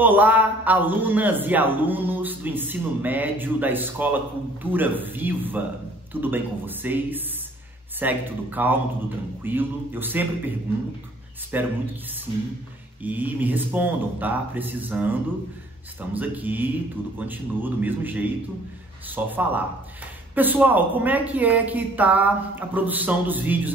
Olá, alunas e alunos do ensino médio da Escola Cultura Viva. Tudo bem com vocês? Segue tudo calmo, tudo tranquilo? Eu sempre pergunto, espero muito que sim, e me respondam, tá? Precisando, estamos aqui, tudo continua do mesmo jeito, só falar. Pessoal, como é que é que tá a produção dos vídeos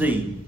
aí?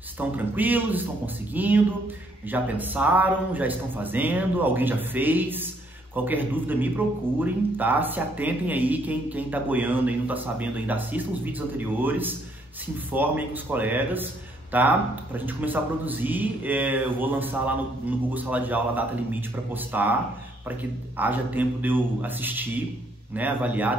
Estão tranquilos? Estão conseguindo? Já pensaram? Já estão fazendo? Alguém já fez? Qualquer dúvida me procurem, tá? Se atentem aí, quem, quem tá boiando e não tá sabendo ainda, assistam os vídeos anteriores, se informem com os colegas, tá? Pra gente começar a produzir, é, eu vou lançar lá no, no Google Sala de Aula a data limite para postar, para que haja tempo de eu assistir, né? Avaliar,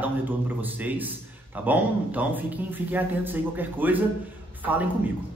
dar um retorno para vocês, tá bom? Então fiquem, fiquem atentos aí, qualquer coisa, falem comigo.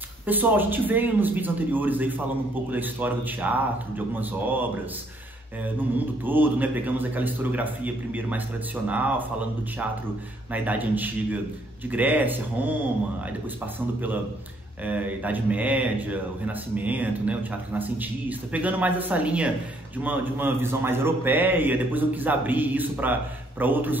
Pessoal, a gente veio nos vídeos anteriores aí falando um pouco da história do teatro, de algumas obras é, no mundo todo, né? Pegamos aquela historiografia primeiro mais tradicional, falando do teatro na Idade Antiga de Grécia, Roma, aí depois passando pela é, Idade Média, o Renascimento, né? O teatro renascentista, pegando mais essa linha de uma, de uma visão mais europeia. Depois eu quis abrir isso para outros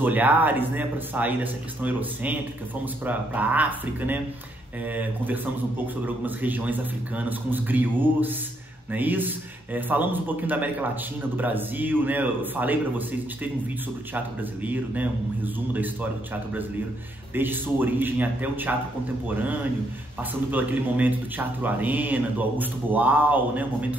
olhares, né? Para sair dessa questão eurocêntrica, fomos para a África, né? é, conversamos um pouco sobre algumas regiões africanas com os griots, não é isso? É, falamos um pouquinho da América Latina, do Brasil, né? Eu falei para vocês, a gente teve um vídeo sobre o teatro brasileiro, né? Um resumo da história do teatro brasileiro, desde sua origem até o teatro contemporâneo, passando pelo aquele momento do teatro arena, do Augusto Boal, né? Um momento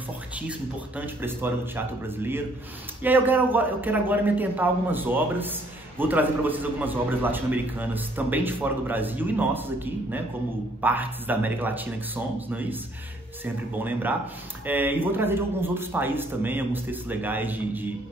fortíssimo, importante para a história do teatro brasileiro. E aí eu quero agora, eu quero agora me atentar a algumas obras Vou trazer para vocês algumas obras latino-americanas também de fora do Brasil e nossas aqui, né, como partes da América Latina que somos, não é isso? Sempre bom lembrar. É, e vou trazer de alguns outros países também, alguns textos legais de, de,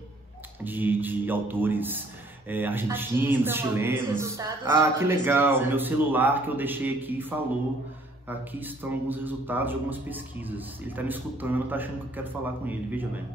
de, de autores é, argentinos, chilenos. Ah, que legal! Pesquisa. Meu celular que eu deixei aqui falou. Aqui estão alguns resultados de algumas pesquisas. Ele está me escutando, está achando que eu quero falar com ele. Veja bem.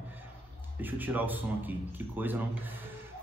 Deixa eu tirar o som aqui. Que coisa, não?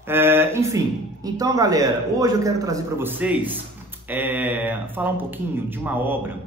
É, enfim, então galera, hoje eu quero trazer para vocês é, falar um pouquinho de uma obra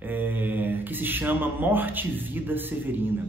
é, que se chama Morte e Vida Severina.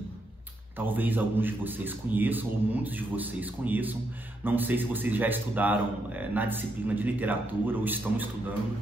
Talvez alguns de vocês conheçam, ou muitos de vocês conheçam. Não sei se vocês já estudaram é, na disciplina de literatura ou estão estudando.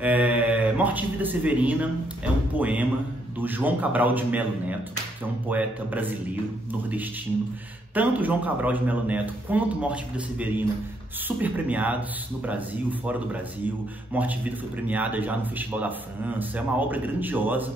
É, Morte e Vida Severina é um poema do João Cabral de Melo Neto, que é um poeta brasileiro, nordestino, tanto João Cabral de Melo Neto quanto Morte e Vida Severina, super premiados no Brasil, fora do Brasil. Morte e Vida foi premiada já no Festival da França. É uma obra grandiosa,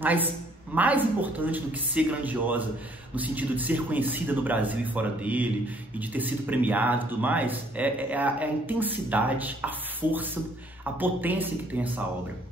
mas mais importante do que ser grandiosa, no sentido de ser conhecida no Brasil e fora dele, e de ter sido premiada e tudo mais, é, é, a, é a intensidade, a força, a potência que tem essa obra.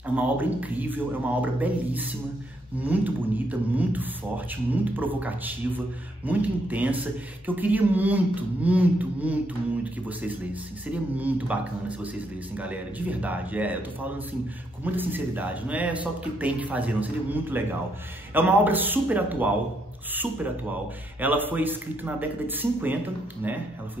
É uma obra incrível, é uma obra belíssima, muito bonita, muito forte, muito provocativa, muito intensa, que eu queria muito, muito, muito, muito que vocês lessem. Seria muito bacana se vocês lessem, galera, de verdade. É, eu tô falando assim com muita sinceridade, não é só porque tem que fazer, não, seria muito legal. É uma obra super atual, super atual. Ela foi escrita na década de 50, né? Ela foi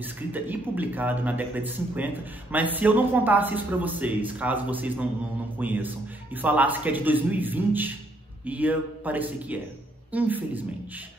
escrita e publicada na década de 50, mas se eu não contasse isso para vocês, caso vocês não, não, não conheçam, e falasse que é de 2020, ia parecer que é, infelizmente.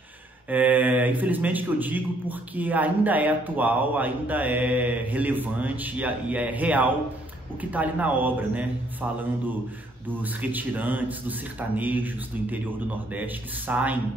É, infelizmente que eu digo porque ainda é atual, ainda é relevante e é real o que está ali na obra, né? Falando dos retirantes, dos sertanejos do interior do Nordeste que saem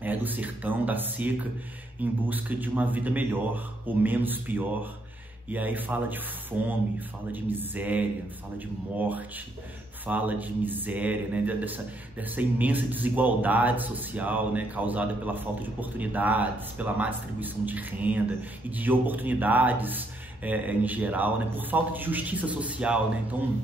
é, do sertão, da seca, em busca de uma vida melhor ou menos pior. E aí fala de fome, fala de miséria, fala de morte, fala de miséria, né, dessa, dessa imensa desigualdade social né, causada pela falta de oportunidades, pela má distribuição de renda e de oportunidades é, em geral, né, por falta de justiça social. Né, então,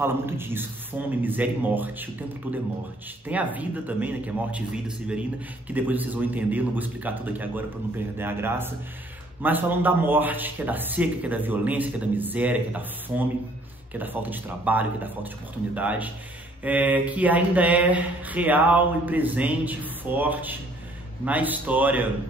fala muito disso, fome, miséria e morte, o tempo todo é morte. Tem a vida também, né, que é morte e vida severina, que depois vocês vão entender, não vou explicar tudo aqui agora para não perder a graça, mas falando da morte, que é da seca, que é da violência, que é da miséria, que é da fome, que é da falta de trabalho, que é da falta de oportunidade, é, que ainda é real e presente, forte na história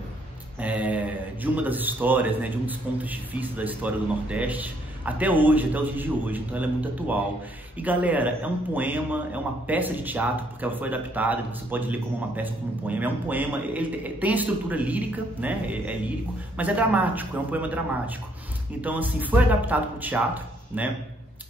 é, de uma das histórias, né, de um dos pontos difíceis da história do Nordeste, até hoje, até os dias de hoje, então ela é muito atual. E galera, é um poema, é uma peça de teatro, porque ela foi adaptada, então você pode ler como uma peça, como um poema. É um poema, ele tem a estrutura lírica, né? É, é lírico, mas é dramático, é um poema dramático. Então, assim, foi adaptado para o teatro, né?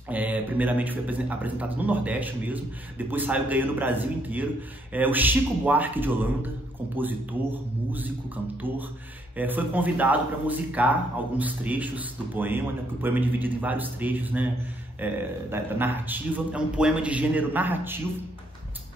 É, primeiramente foi apresentado no Nordeste mesmo, depois saiu ganhando o Brasil inteiro. É, o Chico Buarque de Holanda, compositor, músico, cantor, é, foi convidado para musicar alguns trechos do poema, né, o poema é dividido em vários trechos né, é, da, da, narrativa. É um poema de gênero narrativo,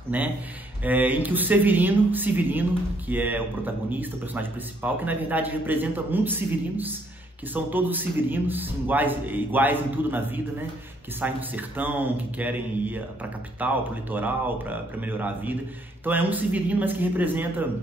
né, é, em que o Severino, Severino, que é o protagonista, o personagem principal, que na verdade representa muitos severinos, que são todos os severinos, iguais, iguais em tudo na vida, né? Que saem do sertão, que querem ir para a capital, para o litoral, para melhorar a vida. Então é um severino, mas que representa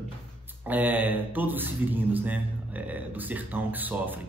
é, todos os severinos, né? É, do sertão que sofrem.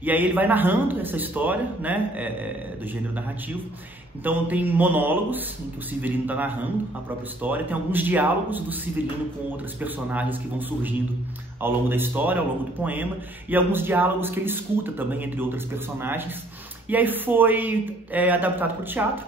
E aí ele vai narrando essa história, né? É, é do gênero narrativo. Então tem monólogos em que o Severino está narrando a própria história, tem alguns diálogos do Severino com outras personagens que vão surgindo ao longo da história, ao longo do poema, e alguns diálogos que ele escuta também entre outras personagens. E aí foi é, adaptado para o teatro.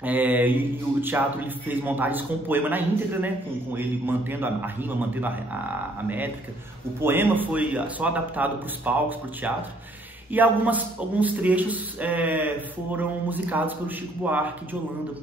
É, e, e, o teatro ele fez montagens com o poema na íntegra, né? com, com ele mantendo a, a rima, mantendo a, a, a, métrica. O poema foi só adaptado para os palcos, para o teatro. E algumas, alguns trechos é, foram musicados pelo Chico Buarque de Holanda.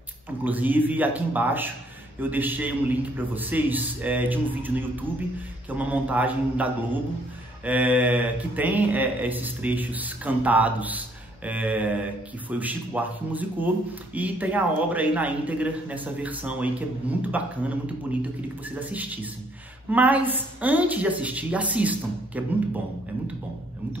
Inclusive, aqui embaixo eu deixei um link para vocês é, de um vídeo no YouTube, que é uma montagem da Globo, é, que tem é, esses trechos cantados, é, que foi o Chico Buarque que musicou, e tem a obra aí na íntegra, nessa versão aí, que é muito bacana, muito bonita, eu queria que vocês assistissem. Mas antes de assistir, assistam, que é muito bom, é muito bom, é muito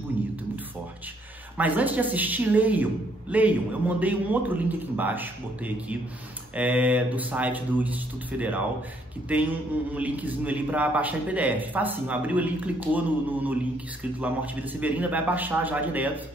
bonito, é muito forte. Mas antes de assistir, leiam, leiam. Eu mandei um outro link aqui embaixo, botei aqui, é, do site do Instituto Federal, que tem um, um linkzinho ali para baixar em PDF. Facinho, abriu ali, clicou no, no, no, link escrito lá Morte Vida Severina, vai baixar já direto,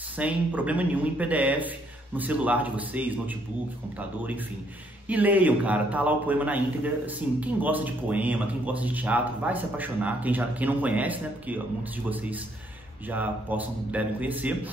sem problema nenhum, em PDF, no celular de vocês, notebook, computador, enfim. E leiam, cara, tá lá o poema na íntegra. Assim, quem gosta de poema, quem gosta de teatro, vai se apaixonar. Quem, já, quem não conhece, né? Porque muitos de vocês já possam, devem conhecer.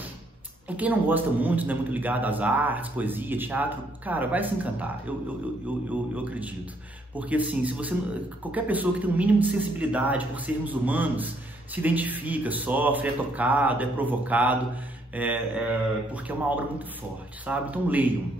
E quem não gosta muito, né, muito ligado às artes, poesia, teatro, cara, vai se encantar. Eu, eu, eu, eu, eu acredito. Porque assim, se você. Qualquer pessoa que tem um mínimo de sensibilidade por sermos humanos se identifica, sofre, é tocado, é provocado, é, é, porque é uma obra muito forte, sabe? Então leiam.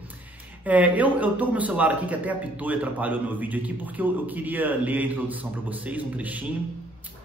É, eu, eu tô com meu celular aqui que até apitou e atrapalhou meu vídeo aqui porque eu, eu queria ler a introdução para vocês, um trechinho,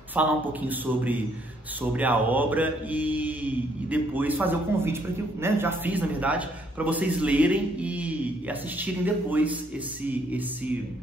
falar um pouquinho sobre, sobre a obra e, e depois fazer o convite para que, né, já fiz na verdade, para vocês lerem e assistirem depois esse, esse,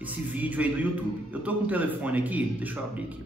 esse vídeo aí do YouTube. Eu tô com o telefone aqui, deixa eu abrir aqui.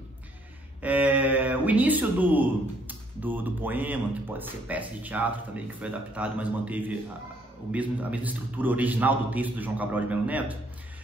É, o início do, do, do, poema, que pode ser peça de teatro também, que foi adaptado, mas manteve a, o mesmo, a mesma estrutura original do texto do João Cabral de Melo Neto,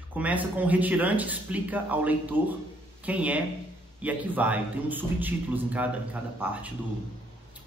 começa com o retirante explica ao leitor quem é e a que vai. Tem uns subtítulos em cada, em cada parte do,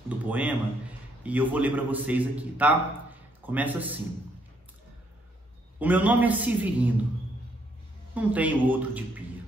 do poema e eu vou ler para vocês aqui, tá? Começa assim. O meu nome é Severino, não tenho outro de pia.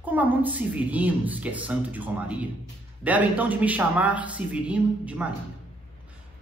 Como há muitos severinos, que é santo de Romaria, deram então de me chamar Severino de Maria.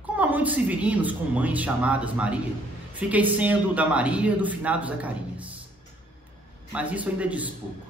Como há muitos severinos com mães chamadas Maria, fiquei sendo da Maria do finado Zacarias. Mas isso ainda diz pouco.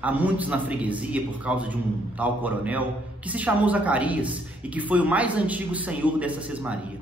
Há muitos na freguesia por causa de um tal coronel que se chamou Zacarias e que foi o mais antigo senhor dessa Sesmaria.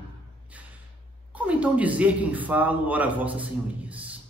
Como então dizer quem falo, ora vossas senhorias?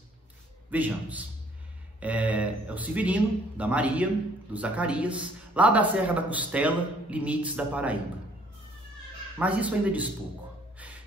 Vejamos. É, é o Severino, da Maria, do Zacarias, lá da Serra da Costela, limites da Paraíba. Mas isso ainda diz pouco.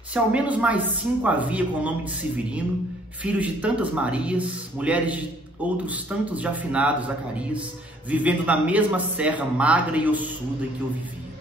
Se ao menos mais cinco havia com o nome de Severino, filhos de tantas Marias, mulheres de outros tantos de afinados Zacarias, vivendo na mesma serra magra e ossuda em que eu vivia.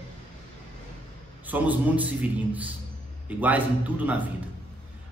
Somos muitos severinos, iguais em tudo na vida,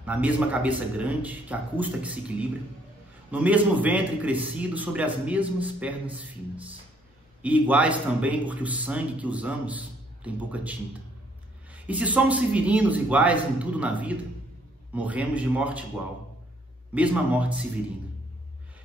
na mesma cabeça grande que a custa que se equilibra, no mesmo ventre crescido sobre as mesmas pernas finas, e iguais também porque o sangue que usamos tem pouca tinta e se somos severinos iguais em tudo na vida, morremos de morte igual, mesma morte severina,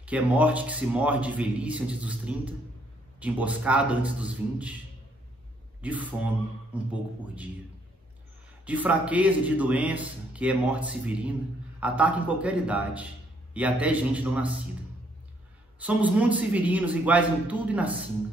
que é morte que se morre de velhice antes dos 30, de emboscada antes dos 20, de fome um pouco por dia. de fraqueza e de doença, que é morte severina, ataca em qualquer idade e até gente não nascida. Somos muitos severinos, iguais em tudo e na cima,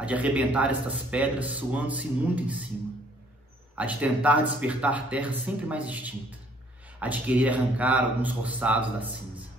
a de arrebentar estas pedras suando-se muito em cima, a de tentar despertar terra sempre mais extinta, a de querer arrancar alguns roçados da cinza.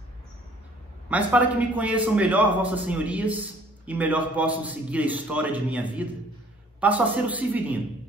Mas para que me conheçam melhor, vossas senhorias, e melhor possam seguir a história de minha vida, passo a ser o Severino,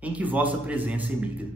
em que vossa presença emigra.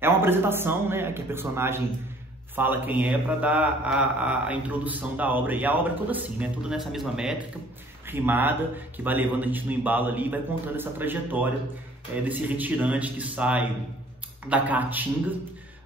É uma apresentação, né, que a personagem fala quem é para dar a, a, a, introdução da obra. E a obra é toda assim, né, toda nessa mesma métrica, que vai levando a gente no embalo ali e vai contando essa trajetória é, desse retirante que sai da Caatinga,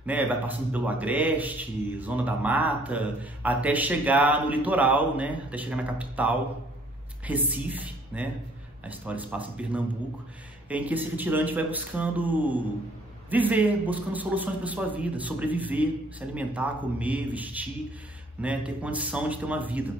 né, vai passando pelo Agreste, Zona da Mata, até chegar no litoral, né, até chegar na capital, Recife, né, a história se passa em Pernambuco, em que esse retirante vai buscando viver, buscando soluções para sua vida, sobreviver, se alimentar, comer, vestir, né, ter condição de ter uma vida.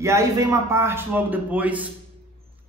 E aí vem uma parte logo depois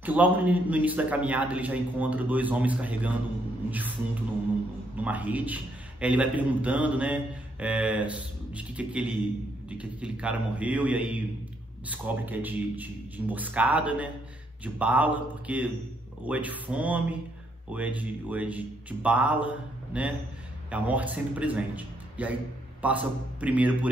que logo no início da caminhada ele já encontra dois homens carregando um, defunto numa rede ele vai perguntando, né, é, de que, que aquele, de que aquele cara morreu e aí descobre que é de, de, de, emboscada, né, de bala, porque ou é de fome ou é de, ou é de, de bala, né, é a morte sempre presente. E aí passa primeiro por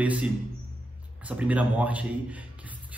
esse essa primeira morte aí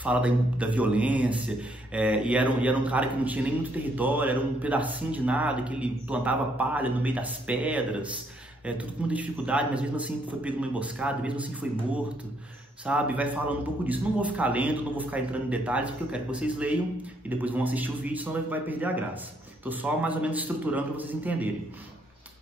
fala da, da violência, é, e, era um, e era um cara que não tinha nem muito território, era um pedacinho de nada, que ele plantava palha no meio das pedras, é, tudo com muita dificuldade, mas mesmo assim foi pego uma emboscada, mesmo assim foi morto, sabe? Vai falando um pouco disso. Não vou ficar lendo, não vou ficar entrando em detalhes, porque eu quero que vocês leiam e depois vão assistir o vídeo, senão vai perder a graça. Estou só mais ou menos estruturando para vocês entenderem.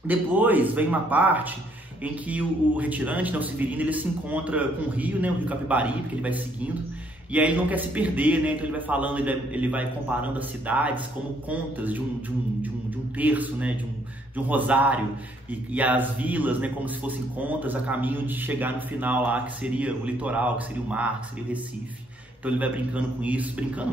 Depois vem uma parte em que o, o retirante, né, o Severino, ele se encontra com o rio, né, o rio Capibari, porque ele vai seguindo, e aí ele não quer se perder, né? Então ele vai falando, ele vai, comparando as cidades como contas de um, de um, de um, de um terço, né? De um, de um rosário. E, e, as vilas, né? Como se fossem contas a caminho de chegar no final lá, que seria o litoral, que seria o mar, que seria o Recife. Então ele vai brincando com isso, brincando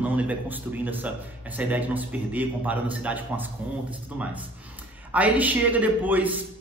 não, né? ele vai construindo essa, essa ideia de não se perder, comparando a cidade com as contas e tudo mais. Aí ele chega depois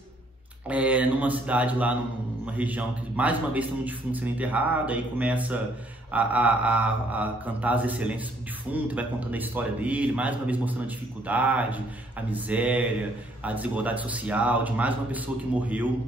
é, numa cidade lá, numa região que mais uma vez tem um defunto sendo enterrado, aí começa a, a, a, cantar as excelências do defunto, vai contando a história dele, mais uma vez mostrando a dificuldade, a miséria, a desigualdade social, de mais uma pessoa que morreu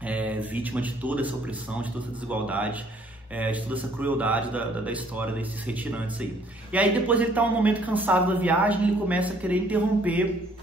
é, vítima de toda essa opressão, de toda essa desigualdade, é, de toda essa crueldade da, da, da, história desses retirantes aí. E aí depois ele está um momento cansado da viagem, ele começa a querer interromper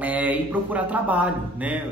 é, e procurar trabalho, né?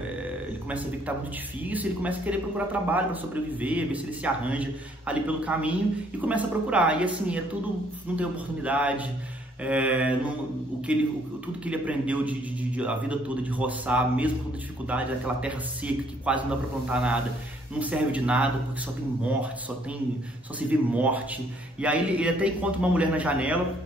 Começa a ver que está muito difícil, ele começa a querer procurar trabalho para sobreviver, ver se ele se arranja ali pelo caminho e começa a procurar. E assim, é tudo, não tem oportunidade, é, não, o que ele, o, tudo que ele aprendeu de, de, de, a vida toda de roçar, mesmo com dificuldade, aquela terra seca que quase não dá para plantar nada, não serve de nada porque só tem morte, só tem, só se vê morte. E aí ele, ele até encontra uma mulher na janela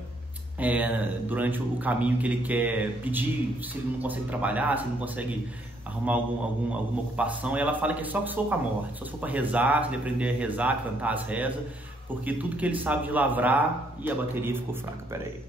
é, durante o caminho que ele quer pedir, se ele não consegue trabalhar, se ele não consegue arrumar algum, algum, alguma ocupação, e ela fala que é só se for com a morte, só se for para rezar, se aprender a rezar, cantar as rezas, porque tudo que ele sabe de lavrar, e a bateria ficou fraca, peraí,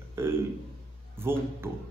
voltou.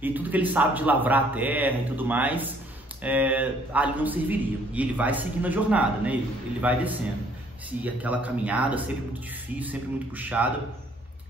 E tudo que ele sabe de lavrar a terra e tudo mais, é, ali não serviria. E ele vai seguindo a jornada, né? Ele, ele vai descendo. Se aquela caminhada sempre muito difícil, sempre muito puxada,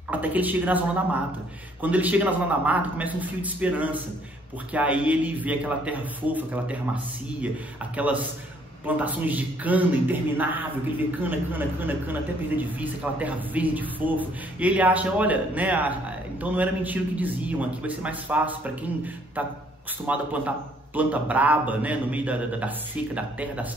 até que ele chega na zona da mata. Quando ele chega na zona da mata, começa um fio de esperança, porque aí ele vê aquela terra fofa, aquela terra macia, aquelas plantações de cana interminável, que ele vê cana, cana, cana, cana, até perder de vista, aquela terra verde, fofa. E ele acha, olha, né, então não era mentira o que diziam, aqui vai ser mais fácil para quem está acostumado a plantar planta braba, né, no meio da, da, da, seca, da terra, das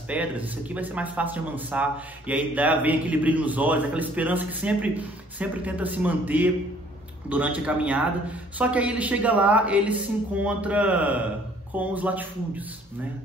pedras, isso aqui vai ser mais fácil de amansar. E aí vem aquele brilho nos olhos, aquela esperança que sempre, sempre tenta se manter durante a caminhada. Só que aí ele chega lá, ele se encontra com os latifúndios, né?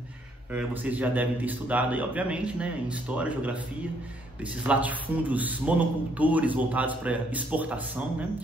É, vocês já devem ter estudado aí, obviamente, né, em história, geografia, esses latifúndios monocultores voltados para exportação, né?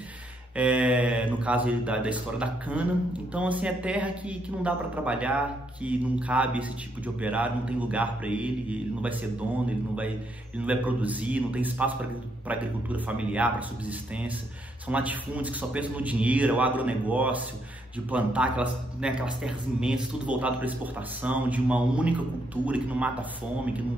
é, no caso da, da, história da cana. Então, assim, é terra que, que não dá para trabalhar, que não cabe esse tipo de operário, não tem lugar para ele, ele não vai ser dono, ele não vai, ele não vai produzir, não tem espaço para agricultura familiar, para subsistência. São latifúndios que só pensam no dinheiro, é o agronegócio, de plantar aquelas, né, aquelas terras imensas, tudo voltado para exportação, de uma única cultura que não mata a fome, que não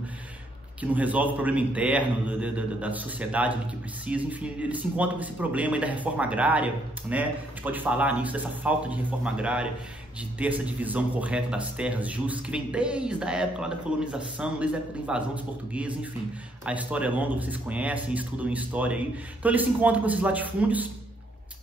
que não resolve o problema interno da, da, da sociedade que precisa, enfim, eles se encontram com esse problema aí da reforma agrária, né? A gente pode falar nisso, dessa falta de reforma agrária, de ter essa divisão correta das terras justas, que vem desde a época lá da colonização, desde a época da invasão dos portugueses, enfim, a história é longa, vocês conhecem, estudam história aí. Então eles se encontram com esses latifúndios,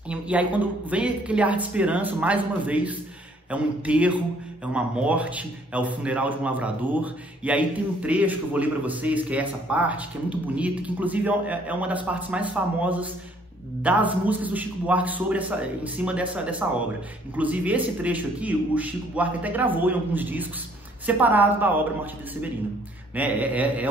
e, e aí quando vem aquele ar de esperança, mais uma vez, é um enterro, é uma morte, é o funeral de um lavrador. E aí tem um trecho que eu vou ler para vocês, que é essa parte, que é muito bonita, que inclusive é, é uma das partes mais famosas das músicas do Chico Buarque sobre essa, em cima dessa, dessa obra. Inclusive esse trecho aqui, o Chico Buarque até gravou em alguns discos separados da obra Morte de Severina. Né? É, é, é,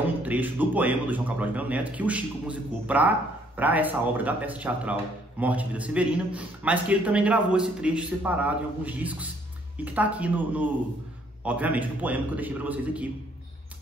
um trecho do poema do João Cabral de Melo Neto que o Chico musicou para essa obra da peça teatral Morte e Vida Severina, mas que ele também gravou esse trecho separado em alguns discos e que está aqui no, no, obviamente, no poema que eu deixei para vocês aqui.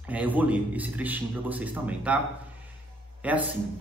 É, eu vou ler esse trechinho para vocês também, tá? É assim: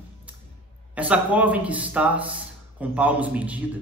Essa cova em que estás, com palmos medida,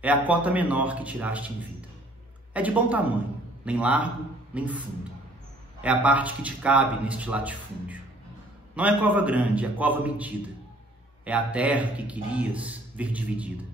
é a cota menor que tiraste em vida. É de bom tamanho, nem largo, nem fundo. É a parte que te cabe neste latifúndio. Não é cova grande, é cova medida. É a terra que querias ver dividida.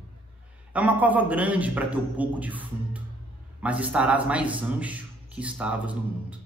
É uma cova grande para teu pouco defunto mas estarás mais ancho que estavas no mundo.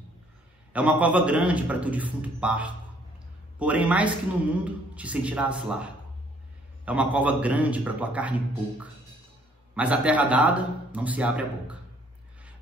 É uma cova grande para teu defunto parco, porém mais que no mundo te sentirás largo. É uma cova grande para tua carne pouca, mas a terra dada não se abre a boca.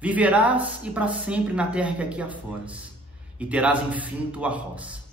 Viverás e para sempre na terra que aqui aforas, e terás enfim tua roça.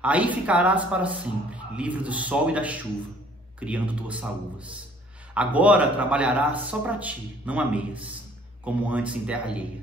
Aí ficarás para sempre, livre do sol e da chuva, criando tuas saúvas. Agora trabalharás só para ti, não ameias como antes em terra alheia.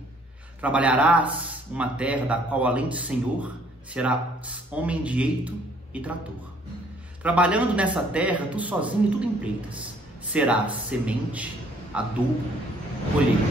Trabalharás uma terra da qual, além de senhor, serás homem de eito e trator. Trabalhando nessa terra, tu sozinho tudo empreitas. Serás semente, adubo, colheita.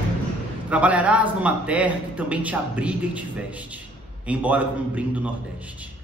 Trabalharás numa terra que também te abriga e te veste, embora com um nordeste.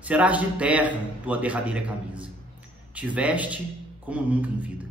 Serás de terra tua derradeira camisa. Te veste como nunca em vida.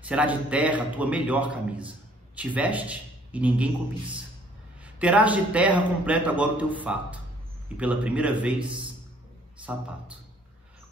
Será de terra tua melhor camisa. Te veste e ninguém cobiça. Terás de terra completo agora o teu fato, e pela primeira vez, sapato.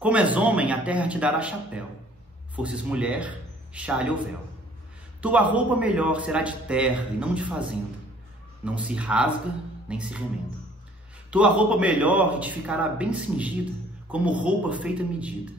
Como és homem, a terra te dará chapéu, fosses mulher, chale ou véu. Tua roupa melhor será de terra e não de fazenda, não se rasga nem se remenda. Tua roupa melhor te ficará bem cingida, como roupa feita medida.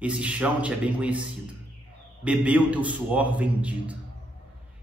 Esse chão te é bem conhecido, bebeu teu suor vendido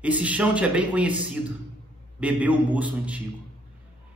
esse chão te é bem conhecido, bebeu o moço antigo.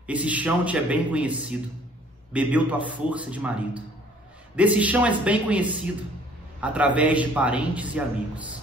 Esse chão te é bem conhecido, bebeu tua força de marido. Desse chão és bem conhecido, através de parentes e amigos.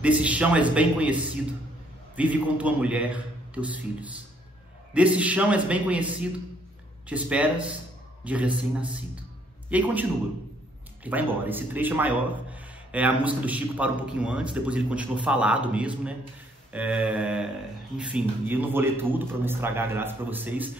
Desse chão és bem conhecido, vive com tua mulher, teus filhos. Desse chão és bem conhecido, te esperas de recém-nascido. E aí continua, e vai embora. Esse trecho é maior, é, a música do Chico para um pouquinho antes, depois ele continua falado mesmo, né? É, enfim, e eu não vou ler tudo para não estragar a graça para vocês.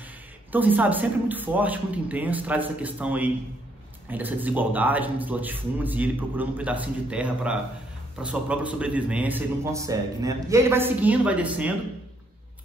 Então, assim, sabe, sempre muito forte, muito intenso, traz essa questão aí, aí dessa desigualdade dos latifúndios e ele procurando um pedacinho de terra para sua própria sobrevivência e não consegue, né? E aí ele vai seguindo, vai descendo,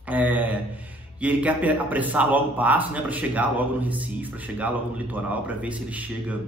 é, e ele quer apressar logo o passo, né, para chegar logo no Recife, para chegar logo no litoral, para ver se ele chega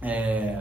é,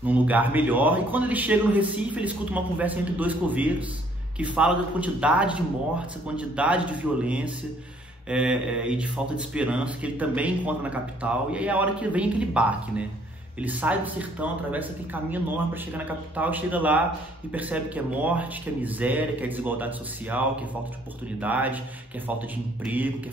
num lugar melhor. E quando ele chega no Recife, ele escuta uma conversa entre dois coveiros que fala da quantidade de mortes, a quantidade de violência é, é, e de falta de esperança que ele também encontra na capital. E aí é a hora que vem aquele baque, né? Ele sai do sertão, atravessa aquele caminho enorme para chegar na capital, chega lá e percebe que é morte, que é miséria, que é desigualdade social, que é falta de oportunidade, que é falta de emprego, que é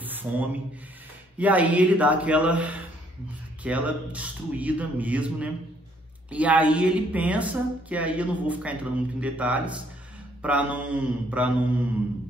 fome. E aí ele dá aquela, aquela destruída mesmo, né? E aí ele pensa, que aí eu não vou ficar entrando muito em detalhes, para não, pra não,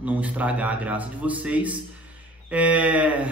não estragar a graça de vocês. É,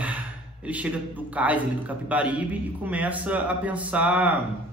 ele chega do cais ali do Capibaribe e começa a pensar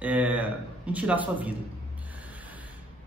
é, em tirar sua vida.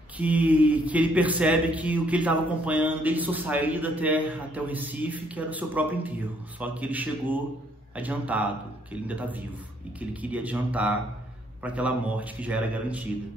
Que, que ele percebe que o que ele estava acompanhando desde sua saída até, até o Recife, que era o seu próprio enterro. Só que ele chegou adiantado, que ele ainda está vivo e que ele queria adiantar para aquela morte que já era garantida.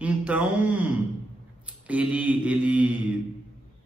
Então, ele, ele,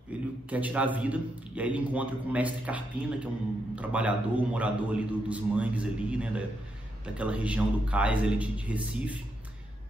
ele quer tirar a vida e aí ele encontra com o mestre Carpina, que é um, um trabalhador, um morador ali do, dos mangues ali, né, da, daquela região do cais ali de, de Recife,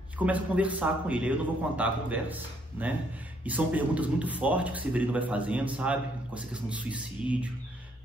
que começa a conversar com ele. Aí eu não vou contar a conversa, né? E são perguntas muito fortes que o Severino vai fazendo, sabe? Com essa questão do suicídio,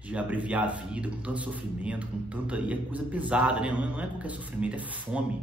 de abreviar a vida, com tanto sofrimento, com tanta. E é coisa pesada, né? Não é, não é qualquer sofrimento, é fome.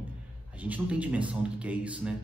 A gente não tem dimensão do que é isso, né?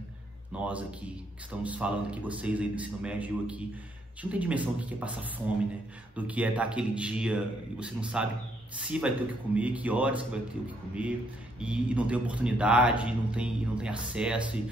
nós aqui, que estamos falando aqui, vocês aí do ensino médio, aqui, a gente não tem dimensão do que é passar fome, né? Do que é estar aquele dia e você não sabe se vai ter o que comer, que horas que vai ter o que comer, e, e não tem oportunidade, e não tem, e não tem acesso. E...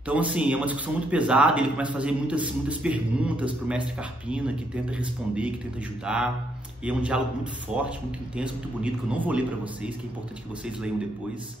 Então, assim, é uma discussão muito pesada, ele começa a fazer muitas, muitas perguntas para o mestre Carpina, que tenta responder, que tenta ajudar. E é um diálogo muito forte, muito intenso, muito bonito, que eu não vou ler para vocês, que é importante que vocês leiam depois.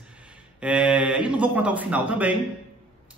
É... E não vou contar o final também,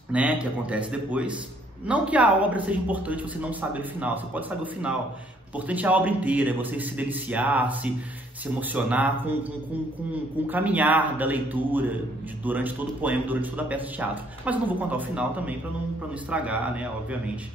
né, que acontece depois. Não que a obra seja importante você não saber o final, você pode saber o final. O importante é a obra inteira, é você se deliciar, se, se emocionar com, com, com, com, o caminhar da leitura de, durante todo o poema, durante toda a peça de teatro. Mas eu não vou contar o final também para não, não estragar, né, obviamente,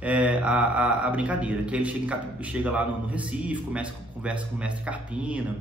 é, a, a, a, brincadeira. Que ele chega, chega lá no, no Recife, começa, conversa com o mestre Carpina,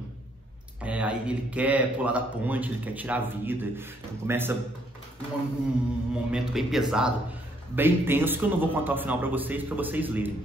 é, aí ele quer pular da ponte, ele quer tirar a vida, então começa um, um momento bem pesado, bem intenso, que eu não vou contar o final para vocês, para vocês lerem.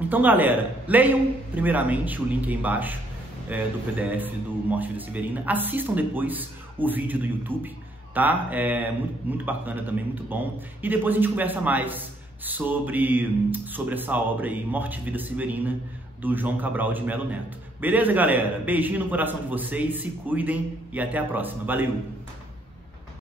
Então, galera, leiam primeiramente o link aí embaixo é, do PDF do Morte Vida Severina. Assistam depois o vídeo do YouTube, tá? É muito, muito bacana também, muito bom. E depois a gente conversa mais sobre, sobre essa obra aí, Morte Vida Severina, do João Cabral de Melo Neto. Beleza, galera? Beijinho no coração de vocês, se cuidem e até a próxima. Valeu!